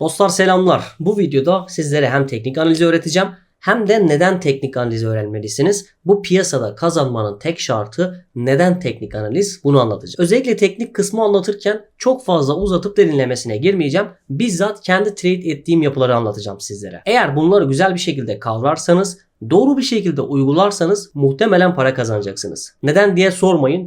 Dostlar selamlar. Bu videoda sizlere hem teknik analizi öğreteceğim hem de neden teknik analizi öğrenmelisiniz? Bu piyasada kazanmanın tek şartı neden teknik analiz bunu anlatacağım. Özellikle teknik kısmı anlatırken çok fazla uzatıp derinlemesine girmeyeceğim. Bizzat kendi trade ettiğim yapıları anlatacağım sizlere. Eğer bunları güzel bir şekilde kavrarsanız doğru bir şekilde uygularsanız muhtemelen para kazanacaksınız. Neden diye sormayın.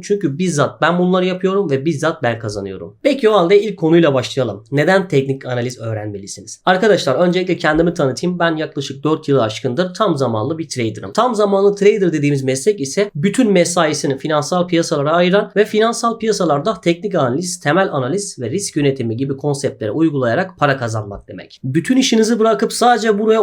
Çünkü bizzat ben bunları yapıyorum ve bizzat ben kazanıyorum. Peki o halde ilk konuyla başlayalım. Neden teknik analiz öğrenmelisiniz? Arkadaşlar öncelikle kendimi tanıtayım. Ben yaklaşık 4 yılı aşkındır tam zamanlı bir trader'ım. Tam zamanlı trader dediğimiz meslek ise bütün mesaisini finansal piyasalara ayıran ve finansal piyasalarda teknik analiz, temel analiz ve risk yönetimi gibi konseptlere uygulayarak para kazanmak demek. Bütün işinizi bırakıp sadece buraya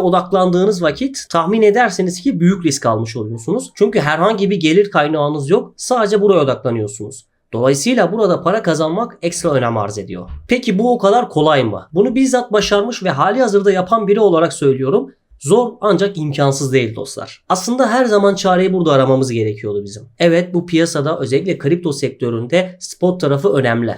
odaklandığınız vakit tahmin ederseniz ki büyük risk almış oluyorsunuz. Çünkü herhangi bir gelir kaynağınız yok. Sadece buraya odaklanıyorsunuz. Dolayısıyla burada para kazanmak ekstra önem arz ediyor. Peki bu o kadar kolay mı? Bunu bizzat başarmış ve hali hazırda yapan biri olarak söylüyorum. Zor ancak imkansız değil dostlar. Aslında her zaman çareyi burada aramamız gerekiyordu bizim. Evet bu piyasada özellikle kripto sektöründe spot tarafı önemli.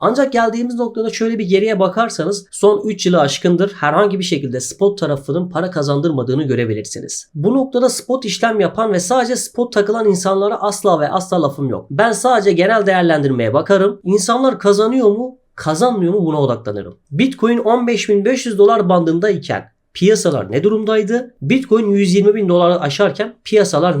Ancak geldiğimiz noktada şöyle bir geriye bakarsanız son 3 yılı aşkındır herhangi bir şekilde spot tarafının para kazandırmadığını görebilirsiniz. Bu noktada spot işlem yapan ve sadece spot takılan insanlara asla ve asla lafım yok. Ben sadece genel değerlendirmeye bakarım. İnsanlar kazanıyor mu? Kazanmıyor mu buna odaklanırım. Bitcoin 15.500 dolar bandındayken piyasalar ne durumdaydı? Bitcoin 120 bin doları aşarken piyasalar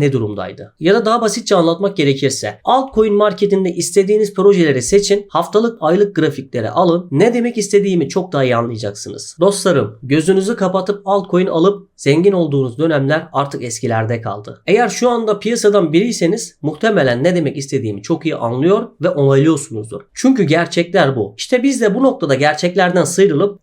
ne durumdaydı? Ya da daha basitçe anlatmak gerekirse altcoin marketinde istediğiniz projeleri seçin, haftalık aylık grafiklere alın. Ne demek istediğimi çok daha iyi anlayacaksınız. Dostlarım gözünüzü kapatıp altcoin alıp zengin olduğunuz dönemler artık eskilerde kaldı. Eğer şu anda piyasadan biriyseniz muhtemelen ne demek istediğimi çok iyi anlıyor ve onaylıyorsunuzdur. Çünkü gerçekler bu. İşte biz de bu noktada gerçeklerden sıyrılıp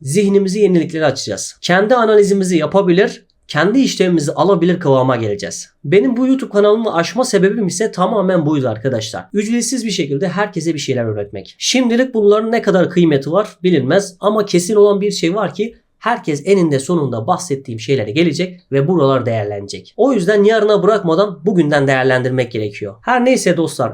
zihnimizi yeniliklere açacağız. Kendi analizimizi yapabilir, kendi işlemimizi alabilir kıvama geleceğiz. Benim bu YouTube kanalımı açma sebebim ise tamamen buydu arkadaşlar. Ücretsiz bir şekilde herkese bir şeyler öğretmek. Şimdilik bunların ne kadar kıymeti var bilinmez ama kesin olan bir şey var ki herkes eninde sonunda bahsettiğim şeylere gelecek ve buralar değerlenecek. O yüzden yarına bırakmadan bugünden değerlendirmek gerekiyor. Her neyse dostlar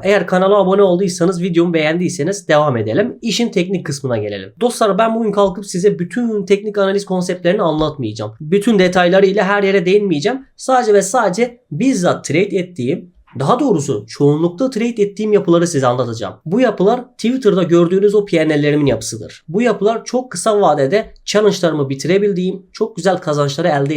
eğer kanala abone olduysanız videomu beğendiyseniz devam edelim. İşin teknik kısmına gelelim. Dostlar ben bugün kalkıp size bütün teknik analiz konseptlerini anlatmayacağım. Bütün detaylarıyla her yere değinmeyeceğim. Sadece ve sadece bizzat trade ettiğim daha doğrusu çoğunlukta trade ettiğim yapıları size anlatacağım. Bu yapılar Twitter'da gördüğünüz o PNL'lerimin yapısıdır. Bu yapılar çok kısa vadede challenge'larımı bitirebildiğim, çok güzel kazançları elde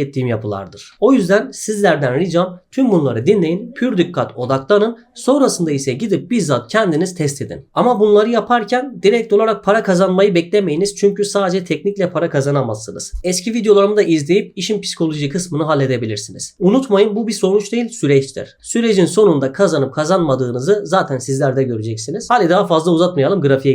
ettiğim yapılardır. O yüzden sizlerden ricam tüm bunları dinleyin, pür dikkat odaklanın, sonrasında ise gidip bizzat kendiniz test edin. Ama bunları yaparken direkt olarak para kazanmayı beklemeyiniz çünkü sadece teknikle para kazanamazsınız. Eski videolarımı da izleyip işin psikoloji kısmını halledebilirsiniz. Unutmayın bu bir sonuç değil süreçtir. Sürecin sonu sonunda kazanıp kazanmadığınızı zaten sizler de göreceksiniz. Hadi daha fazla uzatmayalım grafiğe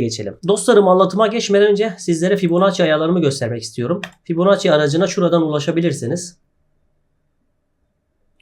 geçelim. Dostlarım anlatıma geçmeden önce sizlere Fibonacci ayarlarımı göstermek istiyorum. Fibonacci aracına şuradan ulaşabilirsiniz.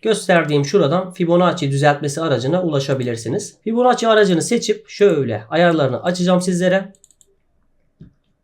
Gösterdiğim şuradan Fibonacci düzeltmesi aracına ulaşabilirsiniz. Fibonacci aracını seçip şöyle ayarlarını açacağım sizlere.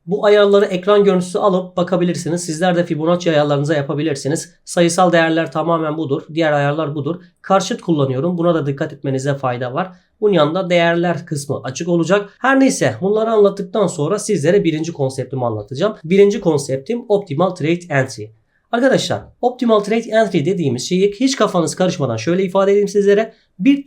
Bu ayarları ekran görüntüsü alıp bakabilirsiniz. Sizler de Fibonacci ayarlarınıza yapabilirsiniz. Sayısal değerler tamamen budur. Diğer ayarlar budur. Karşıt kullanıyorum. Buna da dikkat etmenize fayda var. Bunun yanında değerler kısmı açık olacak. Her neyse bunları anlattıktan sonra sizlere birinci konseptimi anlatacağım. Birinci konseptim Optimal Trade Entry. Arkadaşlar Optimal Trade Entry dediğimiz şeyi hiç kafanız karışmadan şöyle ifade edeyim sizlere. Bir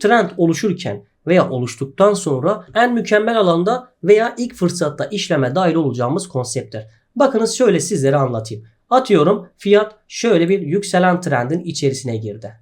trend oluşurken veya oluştuktan sonra en mükemmel alanda veya ilk fırsatta işleme dahil olacağımız konseptler. Bakınız şöyle sizlere anlatayım. Atıyorum fiyat şöyle bir yükselen trendin içerisine girdi.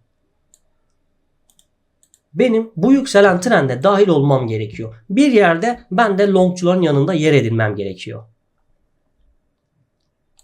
Benim bu yükselen trende dahil olmam gerekiyor. Bir yerde ben de longçuların yanında yer edinmem gerekiyor.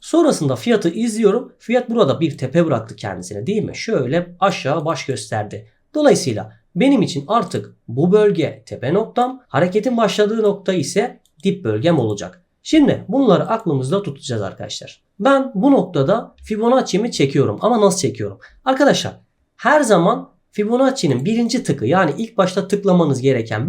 Sonrasında fiyatı izliyorum. Fiyat burada bir tepe bıraktı kendisine değil mi? Şöyle aşağı baş gösterdi. Dolayısıyla benim için artık bu bölge tepe noktam, hareketin başladığı nokta ise dip bölgem olacak. Şimdi bunları aklımızda tutacağız arkadaşlar. Ben bu noktada Fibonacci'mi çekiyorum ama nasıl çekiyorum? Arkadaşlar her zaman Fibonacci'nin birinci tıkı yani ilk başta tıklamanız gereken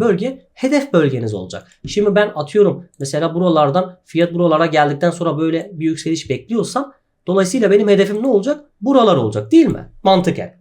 bölge hedef bölgeniz olacak. Şimdi ben atıyorum mesela buralardan fiyat buralara geldikten sonra böyle bir yükseliş bekliyorsam dolayısıyla benim hedefim ne olacak? Buralar olacak değil mi? Mantıken.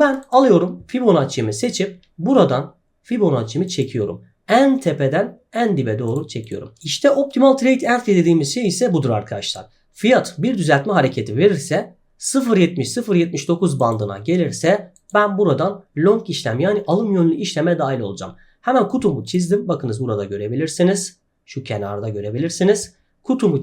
Ben alıyorum Fibonacci'mi seçip buradan Fibonacci'mi çekiyorum. En tepeden en dibe doğru çekiyorum. İşte Optimal Trade Entry dediğimiz şey ise budur arkadaşlar. fiyat bir düzeltme hareketi verirse 0.70-0.79 bandına gelirse ben buradan long işlem yani alım yönlü işleme dahil olacağım. Hemen kutumu çizdim. Bakınız burada görebilirsiniz. Şu kenarda görebilirsiniz. Kutumu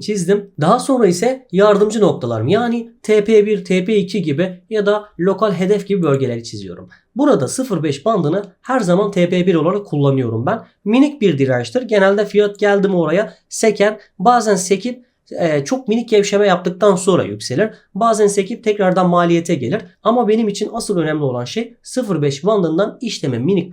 çizdim. Daha sonra ise yardımcı noktalarım yani TP1, TP2 gibi ya da lokal hedef gibi bölgeleri çiziyorum. Burada 0.5 bandını her zaman TP1 olarak kullanıyorum ben. Minik bir dirençtir. Genelde fiyat geldi mi oraya seker. Bazen sekip e, çok minik gevşeme yaptıktan sonra yükselir. Bazen sekip tekrardan maliyete gelir. Ama benim için asıl önemli olan şey 0.5 bandından işlemi minik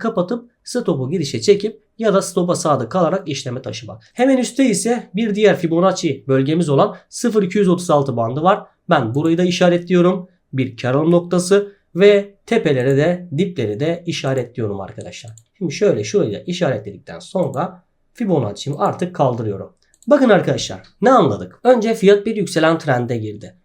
kapatıp stopu girişe çekip ya da stopa sadık kalarak işleme taşımak. Hemen üstte ise bir diğer Fibonacci bölgemiz olan 0.236 bandı var. Ben burayı da işaretliyorum. Bir kar noktası ve tepelere de dipleri de işaretliyorum arkadaşlar. Şimdi şöyle şurayı da işaretledikten sonra Fibonacci'mi artık kaldırıyorum. Bakın arkadaşlar ne anladık? Önce fiyat bir yükselen trende girdi.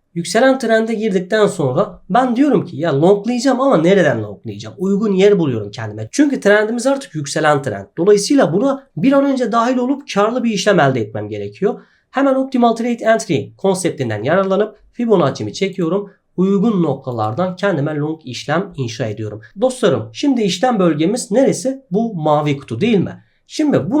Yükselen trende girdikten sonra ben diyorum ki ya longlayacağım ama nereden longlayacağım? Uygun yer buluyorum kendime. Çünkü trendimiz artık yükselen trend. Dolayısıyla buna bir an önce dahil olup karlı bir işlem elde etmem gerekiyor. Hemen Optimal Trade Entry konseptinden yararlanıp Fibonacci'mi çekiyorum. Uygun noktalardan kendime long işlem inşa ediyorum. Dostlarım şimdi işlem bölgemiz neresi? Bu mavi kutu değil mi? Şimdi bu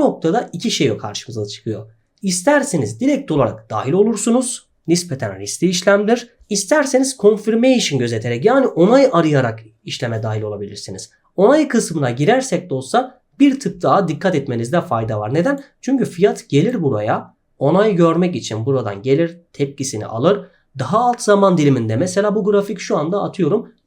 noktada iki şey karşımıza çıkıyor. İsterseniz direkt olarak dahil olursunuz. Nispeten riskli işlemdir. İsterseniz confirmation gözeterek yani onay arayarak işleme dahil olabilirsiniz. Onay kısmına girersek de olsa bir tık daha dikkat etmenizde fayda var. Neden? Çünkü fiyat gelir buraya. Onay görmek için buradan gelir, tepkisini alır. Daha alt zaman diliminde mesela bu grafik şu anda atıyorum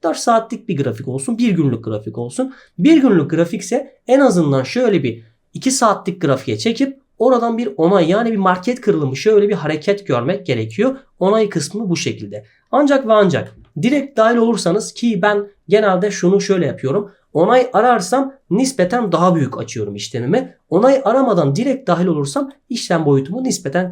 4 saatlik bir grafik olsun, bir günlük grafik olsun. Bir günlük grafikse en azından şöyle bir 2 saatlik grafiğe çekip Oradan bir onay yani bir market kırılımı şöyle bir hareket görmek gerekiyor. Onay kısmı bu şekilde. Ancak ve ancak direkt dahil olursanız ki ben genelde şunu şöyle yapıyorum. Onay ararsam nispeten daha büyük açıyorum işlemimi. Onay aramadan direkt dahil olursam işlem boyutumu nispeten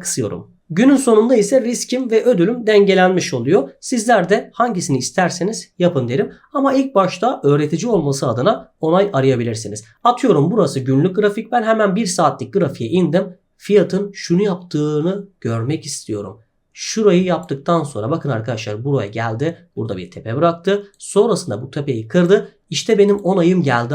kısıyorum. Günün sonunda ise riskim ve ödülüm dengelenmiş oluyor. Sizler de hangisini isterseniz yapın derim. Ama ilk başta öğretici olması adına onay arayabilirsiniz. Atıyorum burası günlük grafik. Ben hemen bir saatlik grafiğe indim. Fiyatın şunu yaptığını görmek istiyorum. Şurayı yaptıktan sonra bakın arkadaşlar buraya geldi. Burada bir tepe bıraktı. Sonrasında bu tepeyi kırdı. İşte benim onayım geldi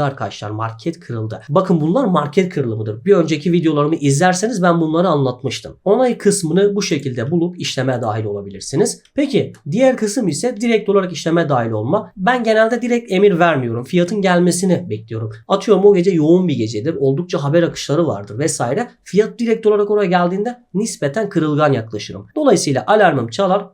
arkadaşlar. Market kırıldı. Bakın bunlar market kırılımıdır. Bir önceki videolarımı izlerseniz ben bunları anlatmıştım. Onay kısmını bu şekilde bulup işleme dahil olabilirsiniz. Peki diğer kısım ise direkt olarak işleme dahil olma. Ben genelde direkt emir vermiyorum. Fiyatın gelmesini bekliyorum. Atıyorum o gece yoğun bir gecedir. Oldukça haber akışları vardır vesaire. Fiyat direkt olarak oraya geldiğinde nispeten kırılgan yaklaşırım. Dolayısıyla alarmım çalar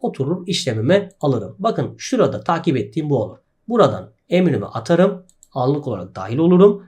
oturur işlemimi alırım. Bakın şurada takip ettiğim bu olur. Buradan emrimi atarım. Anlık olarak dahil olurum.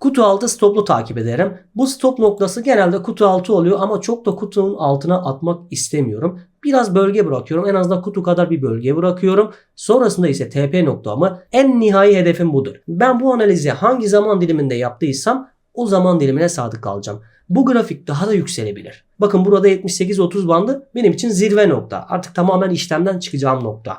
Kutu altı stoplu takip ederim. Bu stop noktası genelde kutu altı oluyor ama çok da kutunun altına atmak istemiyorum. Biraz bölge bırakıyorum. En azından kutu kadar bir bölge bırakıyorum. Sonrasında ise TP noktamı en nihai hedefim budur. Ben bu analizi hangi zaman diliminde yaptıysam o zaman dilimine sadık kalacağım. Bu grafik daha da yükselebilir. Bakın burada 78-30 bandı benim için zirve nokta. Artık tamamen işlemden çıkacağım nokta.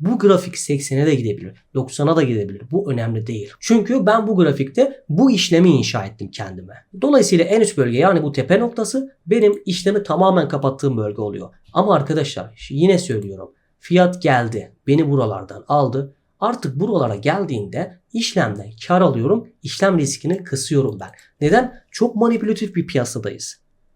Bu grafik 80'e de gidebilir. 90'a da gidebilir. Bu önemli değil. Çünkü ben bu grafikte bu işlemi inşa ettim kendime. Dolayısıyla en üst bölge yani bu tepe noktası benim işlemi tamamen kapattığım bölge oluyor. Ama arkadaşlar yine söylüyorum. Fiyat geldi. Beni buralardan aldı. Artık buralara geldiğinde işlemden kar alıyorum. İşlem riskini kısıyorum ben. Neden? Çok manipülatif bir piyasadayız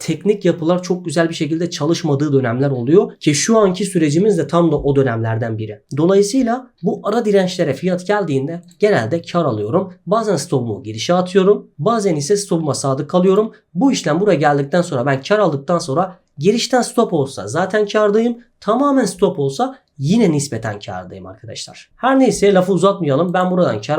teknik yapılar çok güzel bir şekilde çalışmadığı dönemler oluyor ki şu anki sürecimiz de tam da o dönemlerden biri. Dolayısıyla bu ara dirençlere fiyat geldiğinde genelde kar alıyorum. Bazen stopumu girişe atıyorum. Bazen ise stopuma sadık kalıyorum. Bu işlem buraya geldikten sonra ben kar aldıktan sonra girişten stop olsa zaten kardayım. Tamamen stop olsa yine nispeten kardayım arkadaşlar. Her neyse lafı uzatmayalım. Ben buradan kar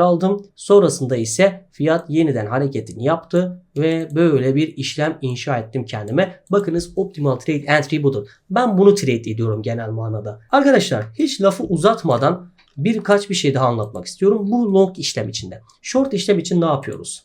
aldım. Sonrasında ise fiyat yeniden hareketini yaptı ve böyle bir işlem inşa ettim kendime. Bakınız optimal trade entry budur. Ben bunu trade ediyorum genel manada. Arkadaşlar hiç lafı uzatmadan birkaç bir şey daha anlatmak istiyorum. Bu long işlem içinde. Short işlem için ne yapıyoruz?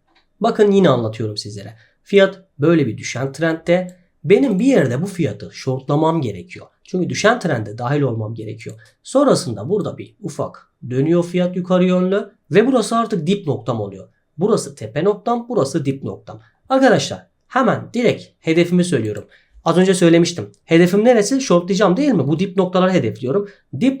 Bakın yine anlatıyorum sizlere. Fiyat böyle bir düşen trendde. Benim bir yerde bu fiyatı shortlamam gerekiyor. Çünkü düşen trende dahil olmam gerekiyor. Sonrasında burada bir ufak dönüyor fiyat yukarı yönlü ve burası artık dip noktam oluyor. Burası tepe noktam, burası dip noktam. Arkadaşlar hemen direkt hedefimi söylüyorum. Az önce söylemiştim. Hedefim neresi? Shortlayacağım değil mi? Bu dip noktaları hedefliyorum. Dip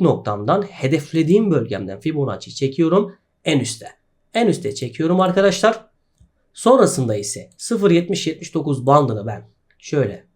noktamdan hedeflediğim bölgemden Fibonacci çekiyorum en üste. En üste çekiyorum arkadaşlar. Sonrasında ise 0.70-79 bandını ben şöyle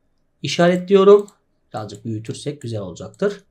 işaretliyorum. Birazcık büyütürsek güzel olacaktır.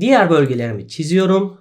Diğer bölgelerimi çiziyorum.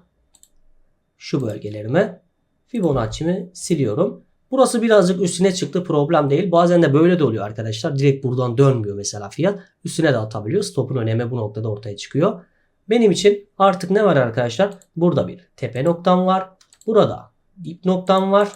Şu bölgelerimi Fibonacci'mi siliyorum. Burası birazcık üstüne çıktı problem değil. Bazen de böyle de oluyor arkadaşlar. Direkt buradan dönmüyor mesela fiyat. Üstüne de atabiliyor. Stopun önemi bu noktada ortaya çıkıyor. Benim için artık ne var arkadaşlar? Burada bir tepe noktam var. Burada dip noktam var.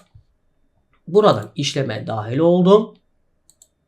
Buradan işleme dahil oldum.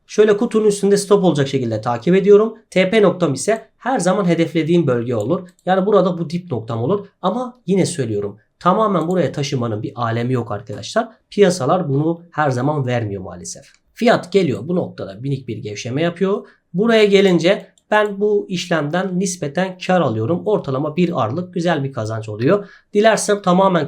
Şöyle kutunun üstünde stop olacak şekilde takip ediyorum. TP noktam ise her zaman hedeflediğim bölge olur. Yani burada bu dip noktam olur. Ama yine söylüyorum tamamen buraya taşımanın bir alemi yok arkadaşlar. Piyasalar bunu her zaman vermiyor maalesef. Fiyat geliyor bu noktada minik bir gevşeme yapıyor. Buraya gelince ben bu işlemden nispeten kar alıyorum. Ortalama bir arlık güzel bir kazanç oluyor. Dilersem tamamen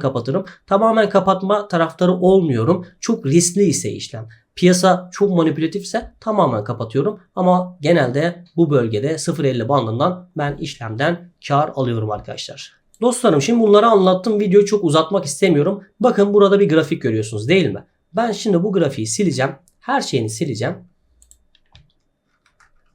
kapatırım. Tamamen kapatma taraftarı olmuyorum. Çok riskli ise işlem. Piyasa çok manipülatifse tamamen kapatıyorum. Ama genelde bu bölgede 0.50 bandından ben işlemden kar alıyorum arkadaşlar. Dostlarım şimdi bunları anlattım. Videoyu çok uzatmak istemiyorum. Bakın burada bir grafik görüyorsunuz değil mi? Ben şimdi bu grafiği sileceğim. Her şeyini sileceğim.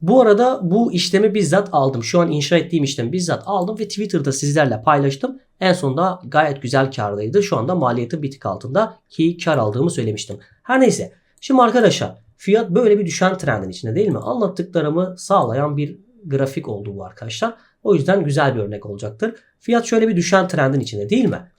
Bu arada bu işlemi bizzat aldım. Şu an inşa ettiğim işlemi bizzat aldım ve Twitter'da sizlerle paylaştım. En sonunda gayet güzel kardaydı. Şu anda maliyeti bir tık altında ki kar aldığımı söylemiştim. Her neyse. Şimdi arkadaşlar fiyat böyle bir düşen trendin içinde değil mi? Anlattıklarımı sağlayan bir grafik oldu bu arkadaşlar. O yüzden güzel bir örnek olacaktır. Fiyat şöyle bir düşen trendin içinde değil mi?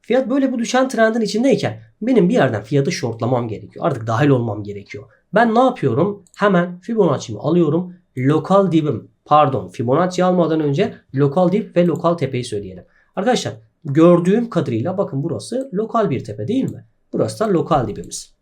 Fiyat böyle bu düşen trendin içindeyken benim bir yerden fiyatı shortlamam gerekiyor. Artık dahil olmam gerekiyor. Ben ne yapıyorum? Hemen Fibonacci'mi alıyorum. Lokal dibim pardon Fibonacci almadan önce lokal dip ve lokal tepeyi söyleyelim. Arkadaşlar gördüğüm kadarıyla bakın burası lokal bir tepe değil mi? Burası da lokal dibimiz.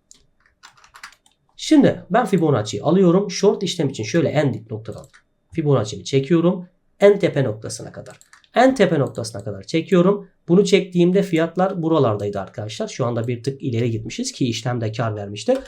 Şimdi ben Fibonacci'yi alıyorum. Short işlem için şöyle en dip noktadan Fibonacci'mi çekiyorum. En tepe noktasına kadar. En tepe noktasına kadar çekiyorum. Bunu çektiğimde fiyatlar buralardaydı arkadaşlar. Şu anda bir tık ileri gitmişiz ki işlemde kar vermişti.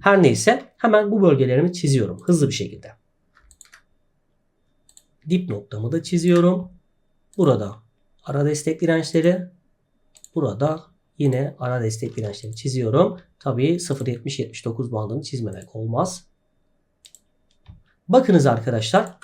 Her neyse hemen bu bölgelerimi çiziyorum hızlı bir şekilde. Dip noktamı da çiziyorum. Burada ara destek dirençleri. Burada yine ara destek dirençleri çiziyorum. Tabii 0.70-79 bandını çizmemek olmaz. Bakınız arkadaşlar.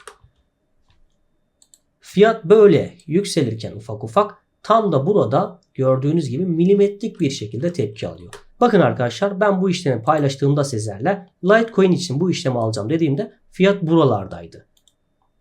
Fiyat böyle yükselirken ufak ufak tam da burada gördüğünüz gibi milimetrik bir şekilde tepki alıyor. Bakın arkadaşlar ben bu işlemi paylaştığımda sizlerle Litecoin için bu işlemi alacağım dediğimde fiyat buralardaydı.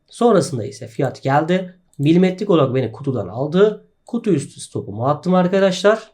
Sonrasında ise fiyat geldi. Milimetrik olarak beni kutudan aldı. Kutu üstü stopumu attım arkadaşlar.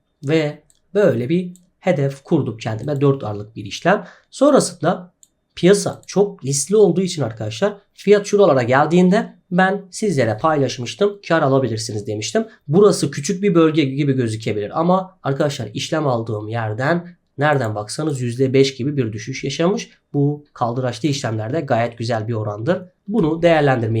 Ve böyle bir hedef kurdum kendime 4 arlık bir işlem. Sonrasında piyasa çok riskli olduğu için arkadaşlar fiyat şuralara geldiğinde ben sizlere paylaşmıştım. Kar alabilirsiniz demiştim. Burası küçük bir bölge gibi gözükebilir ama arkadaşlar işlem aldığım yerden nereden baksanız %5 gibi bir düşüş yaşamış. Bu kaldıraçlı işlemlerde gayet güzel bir orandır. Bunu değerlendirme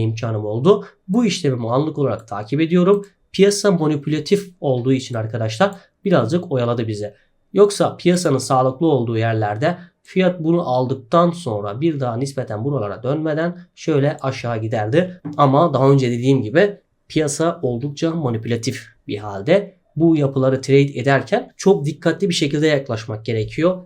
imkanım oldu. Bu işlemi anlık olarak takip ediyorum. Piyasa manipülatif olduğu için arkadaşlar birazcık oyaladı bize. Yoksa piyasanın sağlıklı olduğu yerlerde fiyat bunu aldıktan sonra bir daha nispeten buralara dönmeden şöyle aşağı giderdi. Ama daha önce dediğim gibi piyasa oldukça manipülatif bir halde. Bu yapıları trade ederken çok dikkatli bir şekilde yaklaşmak gerekiyor.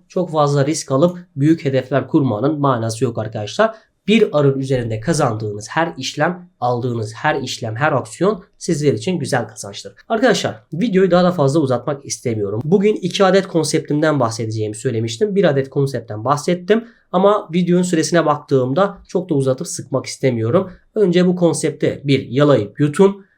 Çok fazla risk alıp büyük hedefler kurmanın manası yok arkadaşlar bir arın üzerinde kazandığınız her işlem, aldığınız her işlem, her aksiyon sizler için güzel kazançtır. Arkadaşlar videoyu daha da fazla uzatmak istemiyorum. Bugün iki adet konseptimden bahsedeceğimi söylemiştim. Bir adet konseptten bahsettim. Ama videonun süresine baktığımda çok da uzatıp sıkmak istemiyorum. Önce bu konsepte bir yalayıp yutun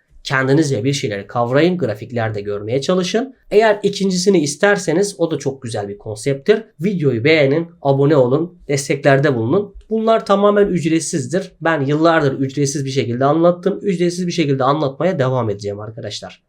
kendinizce bir şeyleri kavrayın, grafiklerde görmeye çalışın. Eğer ikincisini isterseniz o da çok güzel bir konsepttir. Videoyu beğenin, abone olun, desteklerde bulunun. Bunlar tamamen ücretsizdir. Ben yıllardır ücretsiz bir şekilde anlattım. Ücretsiz bir şekilde anlatmaya devam edeceğim arkadaşlar.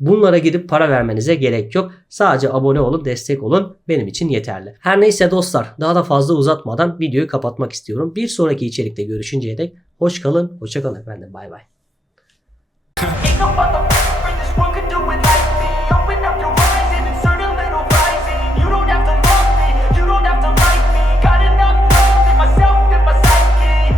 Bunlara gidip para vermenize gerek yok. Sadece abone olun, destek olun. Benim için yeterli. Her neyse dostlar, daha da fazla uzatmadan videoyu kapatmak istiyorum. Bir sonraki içerikte görüşünceye dek hoş kalın, hoşça kalın efendim. Bay bay.